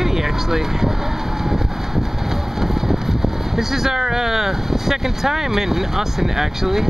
City, actually. This is our uh, second time in Austin, actually.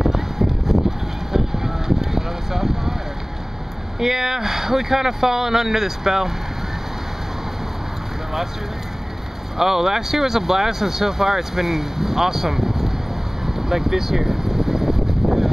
Yeah, we kind of fallen under the spell. last year then? Oh, last year was a blast, and so far it's been awesome. Like this year. Yeah.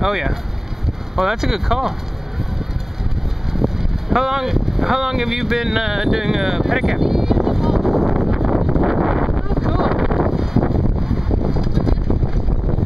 Oh yeah. Well, that's a good call. How long? How long have you been uh, doing a pedicab? Cool.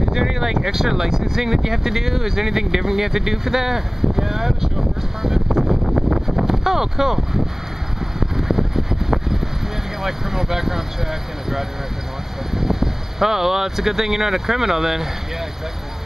Is there any like extra licensing that you have to do? Is there anything different you have to do for that? Yeah, I have a chauffeur's permit. Oh, cool. We had to get like criminal background check and a driving record and all that stuff. Oh, well, it's a good thing you're not a criminal then. Yeah, exactly.